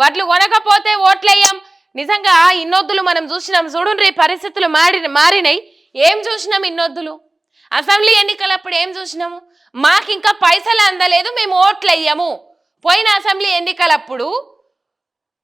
వడ్లు కొనకపోతే ఓట్లేయం. నిజంగా ఇన్నొద్దులు మనం చూసినాం. చూడుండ్రి పరిస్థితులు మారి మారినాయి ఏం చూసినాం ఇన్నొద్దులు? అసెంబ్లీ ఎన్నికలప్పుడు ఏం చూసినాము? మాకు ఇంకా పైసలు అందలేదు మేము ఓట్లయ్యాము పోయిన అసెంబ్లీ ఎన్నికలప్పుడు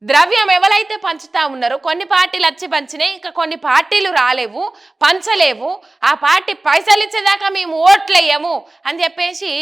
ద్రవ్యం ఎవరైతే పంచుతా ఉన్నారో కొన్ని పార్టీలు వచ్చి పంచినాయి ఇంకా కొన్ని పార్టీలు రాలేవు పంచలేవు. ఆ పార్టీ పైసలు ఇచ్చేదాకా మేము ఓట్లేయము అని చెప్పేసి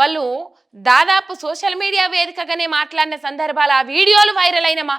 వాళ్ళు దాదాపు సోషల్ మీడియా వేదికగానే మాట్లాడిన సందర్భాలు ఆ వీడియోలు వైరల్ అయిన మా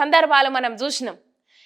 సందర్భాలు మనం చూసినాం.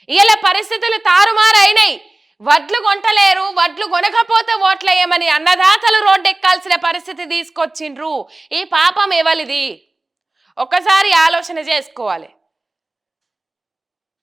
ఇలా పరిస్థితులు తారుమారు అయినాయి వడ్లు కొంటలేరు వడ్లు కొనకపోతే ఓట్లేయమని అన్నదాతలు రోడ్డెక్కాల్సిన పరిస్థితి తీసుకొచ్చిండ్రు. ఈ పాపం ఎవలిది? ఒకసారి ఆలోచన చేసుకోవాలి.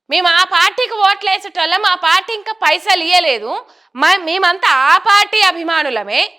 మేము ఆ పార్టీకి ఓట్లు వేసేటోళ్ళం ఆ పార్టీ ఇంకా పైసలు ఇయ్యలేదు. మ- మేమంతా ఆ పార్టీ అభిమానులమే.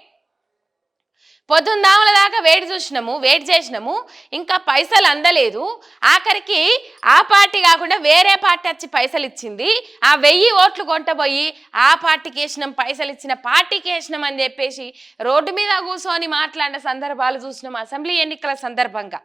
పొద్దున్నాముల దాకా వేడి చూసినాము వేడి చేసినాము ఇంకా పైసలు అందలేదు. ఆఖరికి ఆ పార్టీ కాకుండా వేరే పార్టీ వచ్చి పైసలు ఇచ్చింది. ఆ వెయ్యి ఓట్లు కొంటపోయి ఆ పార్టీకి వేసినాం పైసలు ఇచ్చిన పార్టీకి వేసినాం అని చెప్పేసి రోడ్డు మీద కూర్చొని మాట్లాడిన సందర్భాలు చూసినాం అసెంబ్లీ ఎన్నికల సందర్భంగా.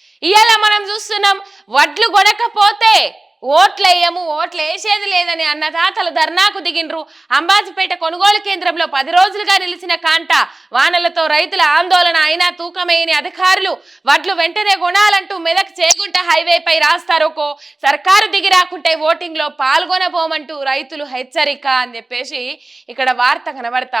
ఇవాళ మనం చూస్తున్నాం వడ్లు కొనకపోతే ఓట్లేయము ఓట్లు వేసేది లేదని అన్నదాతలు ధర్నాకు దిగిండ్రు అంబాజీపేట కొనుగోలు కేంద్రంలో పది రోజులుగా నిలిచిన కాంట వానలతో రైతుల ఆందోళన అయినా తూకమేయని అధికారులు వడ్లు వెంటనే కొనాలంటూ మెదక్ చేగుంట హైవేపై రాస్తారోకో సర్కారు దిగి రాకుంటే ఓటింగ్లో పాల్గొనబోమంటూ రైతులు హెచ్చరిక అని చెప్పేసి ఇక్కడ వార్త కనబడతా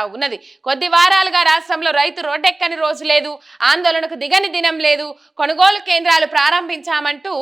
ఉన్నది. కొద్ది వారాలుగా రాష్ట్రంలో రైతు రోడ్డెక్కని రోజు లేదు ఆందోళనకు దిగని దినం లేదు కొనుగోలు కేంద్రాలు ప్రారంభించామంటూ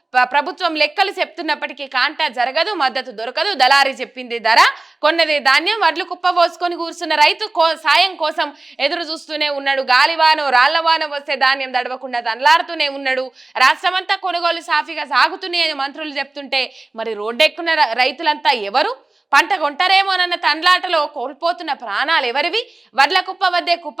ప్రభుత్వం లెక్కలు చెప్తున్న చెప్తున్నప్పటికీ కాంటా జరగదు మద్దతు దొరకదు. దళారి చెప్పింది ధర కొన్నది ధాన్యం వడ్లు కుప్పబోసుకొని కూర్చున్న రైతు కో సాయం కోసం ఎదురు చూస్తూనే ఉన్నాడు. గాలివానో రాళ్ళవానో వస్తే ధాన్యం దడవకుండా తనలాడుతూనే ఉన్నాడు. రాష్ట్రమంతా కొనుగోలు సాఫీగా సాగుతున్నాయని మంత్రులు చెప్తుంటే మరి రోడ్డెక్కున్న రైతులంతా ఎవరు? పంట కొంటారేమోనన్న తండ్లాటలో కోల్పోతున్న ప్రాణాలు ఎవరివి వడ్ల కుప్ప వద్దే కుప్ప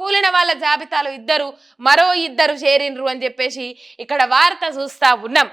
కూలిన వాళ్ళ జాబితాలో ఇద్దరు మరో ఇద్దరు చేరిండ్రు అని చెప్పేసి ఇక్కడ వార్త చూస్తా ఉన్నాం.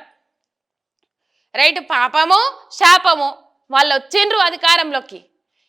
రైట్? పాపమో శాపమో వాళ్ళు వచ్చిండ్రు అధికారంలోకి.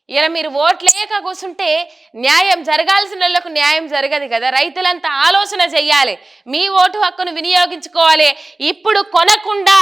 ఇలా మీరు ఓట్లేక కూర్చుంటే న్యాయం జరగాల్సిన వాళ్ళకు న్యాయం జరగదు కదా. రైతులంతా ఆలోచన చెయ్యాలి. మీ ఓటు హక్కును వినియోగించుకోవాలి. ఇప్పుడు కొనకుండా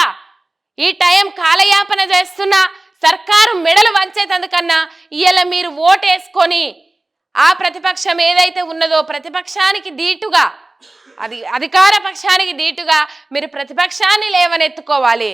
ఈ టైం కాలయాపన చేస్తున్న సర్కారు మెడలు వంచేతందుకన్నా ఇలా మీరు ఓటేసుకొని ఆ ప్రతిపక్షం ఏదైతే ఉన్నదో ప్రతిపక్షానికి దీటుగా అది అధికార పక్షానికి దీటుగా మీరు ప్రతిపక్షాన్ని లేవనెత్తుకోవాలి.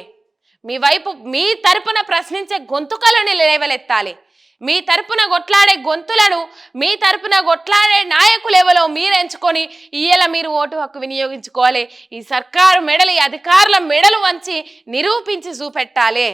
మీ వైపు మీ తరపున ప్రశ్నించే గొంతుకలను లేవలెత్తాలి. మీ తరపున కొట్లాడే గొంతులను మీ తరపున కొట్లాడే నాయకులు ఎవరో మీరు ఎంచుకొని ఇయ్యల మీరు ఓటు హక్కు వినియోగించుకోవాలి. ఈ సర్కారు మెడలు ఈ అధికారుల మెడలు వంచి నిరూపించి చూపెట్టాలి.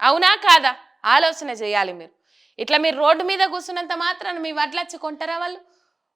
అవునా కాదా? ఆలోచన చేయాలి మీరు. ఇట్లా మీరు రోడ్డు మీద కూర్చున్నంత మాత్రాన మీ వడ్లచ్చి కొంటారా వాళ్ళు?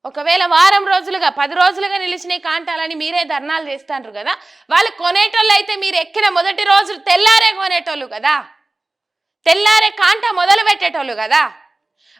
ఒకవేళ వారం రోజులుగా పది రోజులుగా నిలిచిన కాంటాలని మీరే ధర్నాలు చేస్తాండ్రు కదా? వాళ్ళు కొనేటోళ్ళు అయితే మీరు ఎక్కిన మొదటి రోజు తెల్లారే కొనేటోళ్ళు కదా? తెల్లారే కాంట మొదలు పెట్టేటోళ్ళు కదా?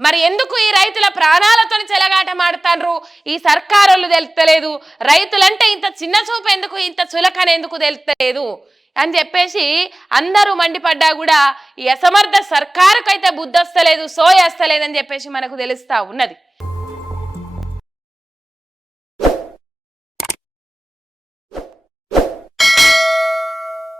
మరి ఎందుకు ఈ రైతుల ప్రాణాలతో చెలగాటమాడుతాండ్రు ఈ సర్కారోళ్ళు తెలుస్తలేదు రైతులంటే ఇంత చిన్న చూపు ఎందుకు? ఇంత చులకన ఎందుకు తెలుస్తలేదు అని చెప్పేసి అందరూ మండిపడ్డా కూడా ఈ అసమర్థ సర్కారుకైతే బుద్ధి వస్తలేదు సోయ వస్తలేదని చెప్పేసి మనకు తెలుస్తా ఉన్నది.